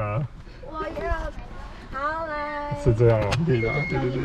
啦，我要好来。是这样哦。对的，对对对，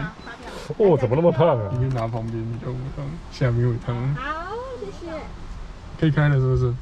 哦，怎么那么烫啊你？可以拿旁边，你就当下面会烫。好，谢谢。可以开了是不是？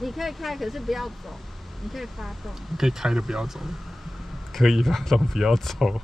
你可以开，可是不要走，你可以发动。可以开的不要走。可以发动，不要走，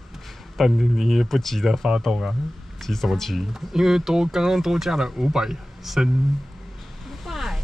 但你你也不急着发动啊，急什么急？因为多刚刚多加了五百升，五百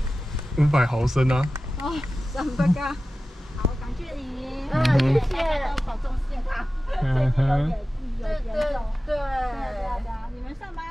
五百毫升啊。哦，三百个。谢你，嗯，谢谢。保重健康，嗯。哼，有对对。对。大家，你们上班。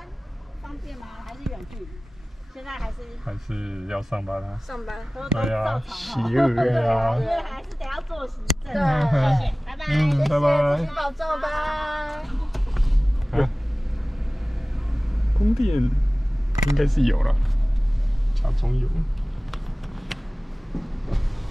方便吗？还是远距？现在还是还是要上班。啊？上班。都都对啊照常喜哈。对啊因为还是得要做行政。对谢谢，拜拜。嗯，拜自拜己。保重，拜。啊，宫殿应该是有了，假装有。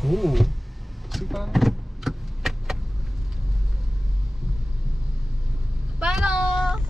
哦，出发。拜喽。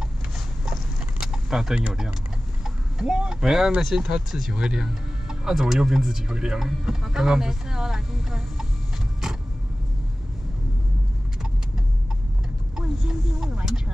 大灯有亮吗？没啊，那些它自己会亮。啊，怎么右边自己会亮？我刚刚没事，我来听课。问心定位完成。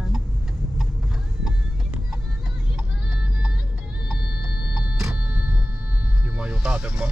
有吗？有大灯吗？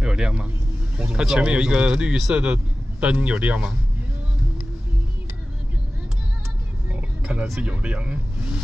有亮吗？它前面有一个绿色的灯，有亮吗？哦看来是有亮。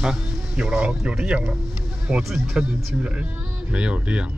啊，有了，有亮了，我自己看得出来，没有亮。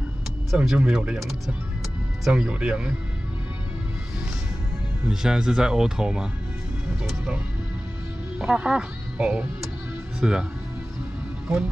这样就没有亮，这样这样有亮，你现在是在 auto 吗？我怎么知道？啊，哦，是啊，关。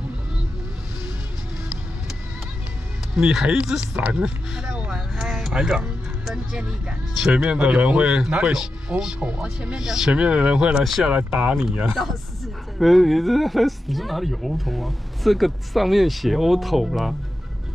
你还一直闪？呢，他在玩，他哪一个啊跟建立感。前面的人会会欧头啊？前面的前面的人会来下来打你啊！倒是真的。呃，你这你说哪里有 auto 啊？这个上面写 auto 啦，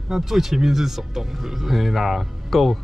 那最前面是手动，是不是？对啦，够。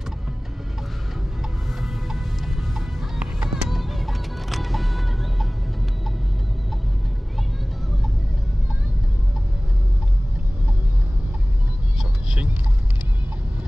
小心！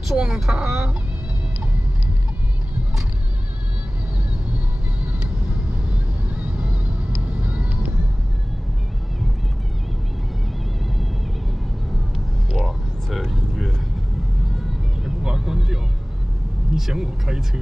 撞它！你想我开车？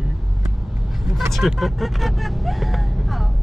好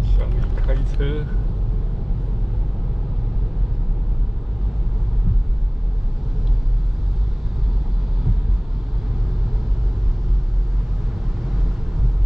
想你开车。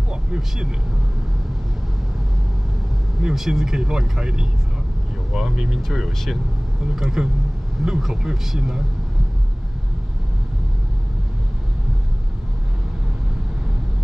哇，没有线呢，没有线是可以乱开的意思吗？有啊，明明就有线。但是刚刚路口没有线啊。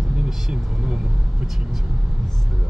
这边的线怎么那么不清楚？是啊，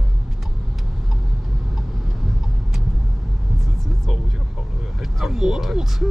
直直走就好了，还啊，转摩托车！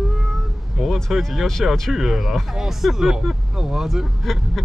摩托车已经要下去了啦。哦，是哦，那我要这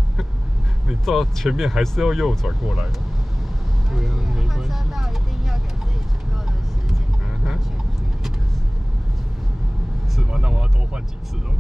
你到前面还是要右转过来。对啊，没关系。换车道一定要给自己足够的时间嗯哼安全距离就是。是吗？那我要多换几次哦。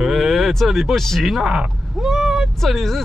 哎、这里不行啊！哇，这里是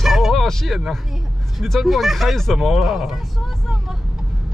潮化线啊！你你在乱开什么啦？在说什么？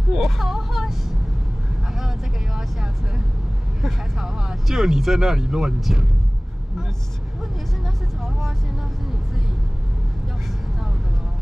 哇，草化线。然后这个又要下车，开草化线。就你在那里乱讲，啊问题是那是草化线，那是你自己要知道的哦。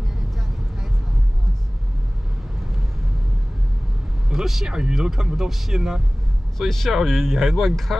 没人叫你开草化线。我说下雨都看不到线啊，所以下雨你还乱开？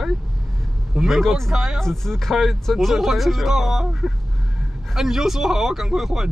我没有能够乱开啊，只是开真我都换车道啊！啊。啊，你就说好啊，赶快换。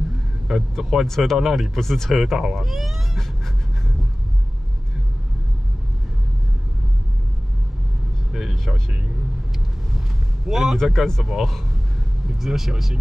呃，换车道那里不是车道啊！哎、小心！哎、哇你在干什么？你只要小心。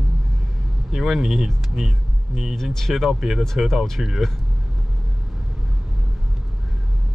因为你你你已经切到别的车道去了，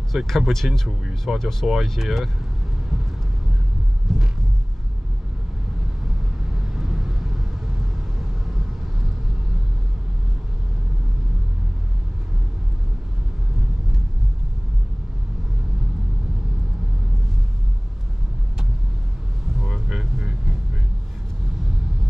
所以看不清楚，雨刷就刷一些。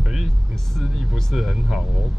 我你视力不是很好哦，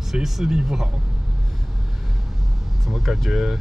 谁视力不好？怎么感觉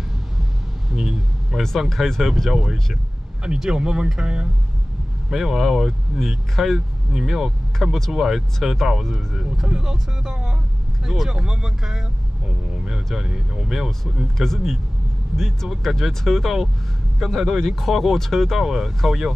你晚上开车比较危险？啊，你叫我慢慢开啊。没有啊，我你开你没有看不出来车道是不是？我看得到车道啊，那如果你叫我慢慢开啊。哦，我没有叫你，我没有说，你可是你你怎么感觉车道刚才都已经跨过车道了？靠右，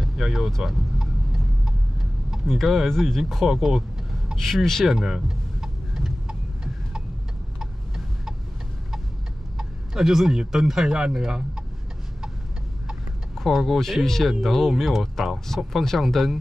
前要右转。你刚才是已经跨过虚线了，那就是你的灯太暗了啊。跨过虚线，然后没有打方方向灯。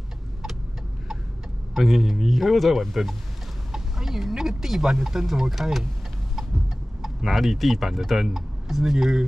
那你你又在玩灯？哎，你那个地板的灯怎么开？哪里地板的灯？就是那个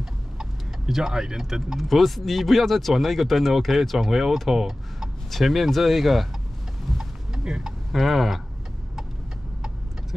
比较矮的灯。不是，你不要再转那个灯了，OK？转回 auto，前面这一个，嗯，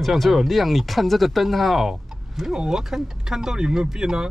这样就有亮。你看这个灯号，没有，我要看看到底有没有变啊。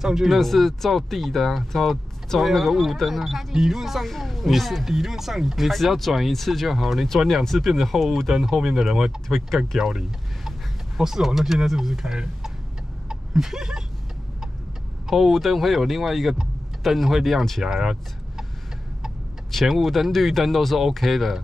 这样就那是照地的啊，照照那个雾灯啊。理论上你是理论上你你只要转一次就好，你转两次变成后雾灯，后面的人会会更屌你。哦是哦，那现在是不是开了？后雾灯会有另外一个灯会亮起来啊，前雾灯、绿灯都是 OK 的。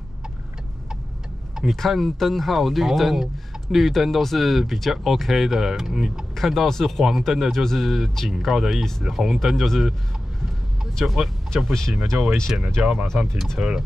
你看灯号，绿灯、哦绿灯都是比较 OK 的。你看到是黄灯的，就是警告的意思；红灯就是就呃就不行了，就危险了，就要马上停车了。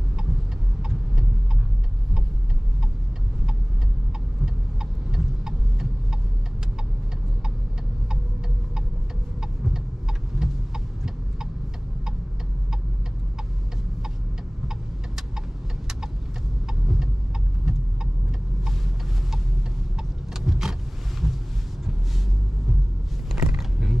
嗯，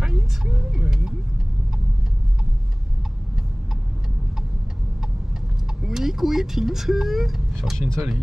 开车门，违规停车，小心这里。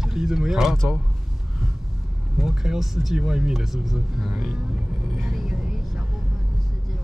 这里怎么样？好，走。我要开到世界外面了，是不是？嗯，那里有一小部分是世界外。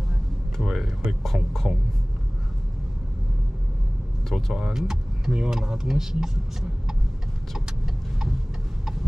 对，会空空。左转，没有要拿东西，是不是？左。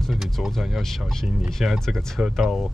这里左转要小心，你现在这个车道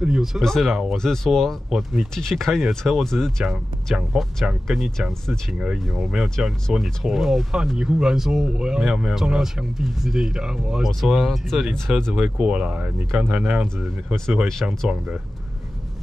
这里有车道？不是啦，我是说我你继续开你的车，我只是讲讲话讲跟你讲事情而已，我没有叫你说你错，了。我怕你忽然说我要没有没有撞到墙壁之类的啊！我要我说停这里车子会过来，你刚才那样子会是会相撞的，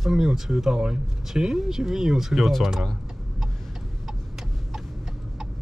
那没有车道哎、前前面也有车道，右转啊。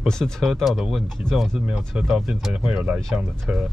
不是车道的问题，这种是没有车道变成会有来向的车，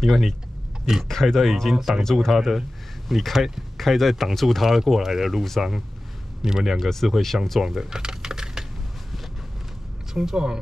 因为你你开在已经挡住他的，你开开在挡住他过来的路上，你们两个是会相撞的。冲撞。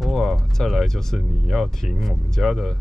哇，再来就是你要停我们家的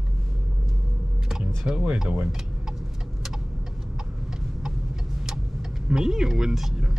停车位的问题。没有问题了。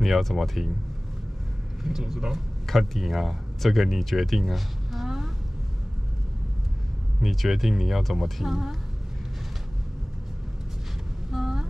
你要怎么停？你怎么知道？看你啊，这个你决定啊，啊你决定你要怎么停。啊啊！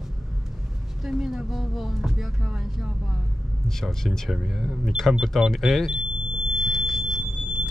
对面的 Volvo，你不要开玩笑吧？你小心前面，你看不到你哎、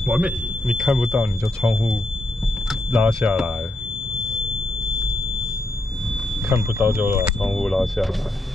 完美。你看不到你就窗户拉下来，看不到就把窗户拉下来。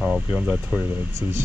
好，不用再退了，自己。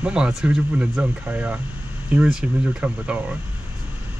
妈妈的车就不能这样开啊，因为前面就看不到了。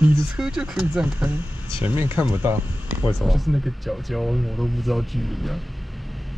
你的车就可以这样开，前面看不到，为什么就？是那个角角我都不知道距离啊，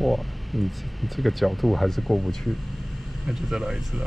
哇，你你这个角度还是过不去。那就再来一次啊。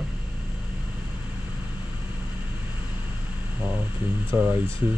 好，停，再来一次。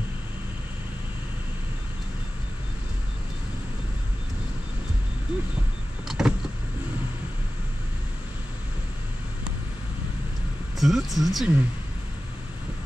直直进，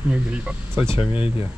应该可以吧？在前面一点。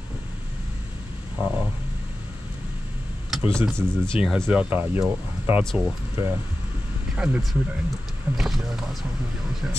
好，不是直直进，还是要打右、打左，对啊。看得出来，看得出来，把窗户摇下来。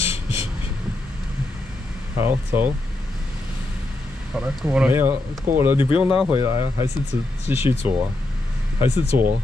好，走，好了，过了。没有过了，你不用拉回来啊，还是只继续左啊，还是左。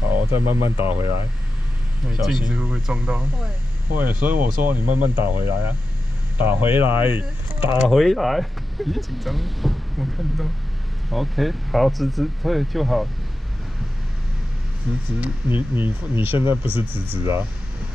好，再慢慢打回来。那你小心镜子会不会撞到？会。会，所以我说你慢慢打回来啊，打回来，打回来。别紧张，我看不到。OK，好，直直退就好。直直，你你你现在不是直直啊，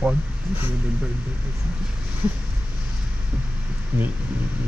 弯，对对对对你你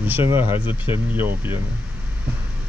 你现在还是偏右边。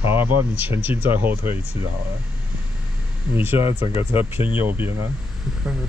好啊，不然你前进再后退一次好了。你现在整个在偏右边啊。对，看个。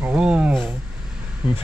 哦，嗯，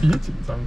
别紧张。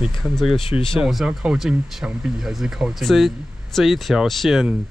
你看这个虚那线我，是要靠近墙壁还是靠近这？这一条线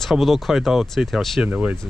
差不多快到这条线的位置，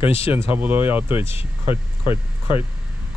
跟线差不多要对齐，快快快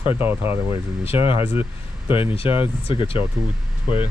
快到它的位置。你现在还是对你现在这个角度会，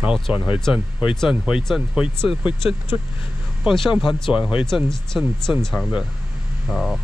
然后转回正，回正，回正，回正，回正，正，方向盘转回正正正常的。好，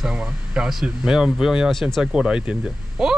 这样吗？压线。没有不用压线，再过来一点点，哇，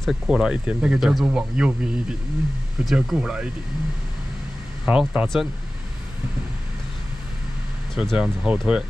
再过来一点点。那个叫做往右边一点，不叫过来一点。好，打针，就这样子后退。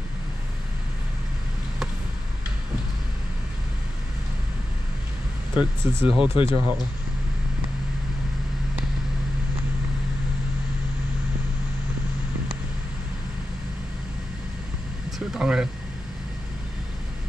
对，直直后退就好了。车档哎。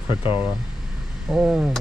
快到了，哦，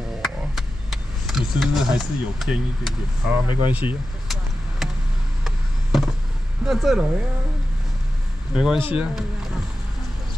你是不是还是有偏一点点？好，没关系，那再来呀。没关系啊。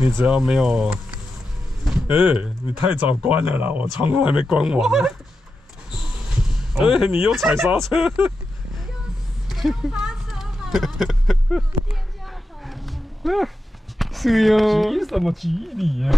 你只要没有，哎、你太早关了啦，我窗户还没关完呢。哎、你又踩刹车。发车嘛，有电就好了。是哟。急什么急你呀？